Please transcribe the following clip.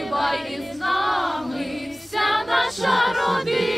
співай з нами, вся наша родина.